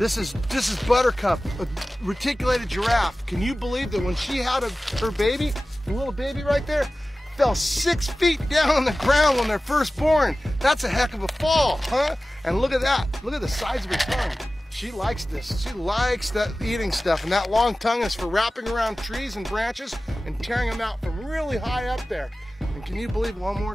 This is this is Buttercup, a reticulated giraffe. Can you believe that when she had a, her baby, the little baby right there, fell six feet down on the ground when they're first born? That's a heck of a fall, huh? And look at that. Look at the size of her tongue. She likes this. She likes that eating stuff. And that long tongue is for wrapping around trees and branches and tearing them out from really high up there. And can you believe one more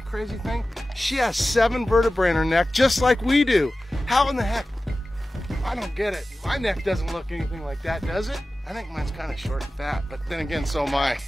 crazy thing? She has seven vertebrae in her neck, just like we do. How in the heck? I don't get it. My neck doesn't look anything like that, does it? I think mine's kind of short and fat, but then again, so am I.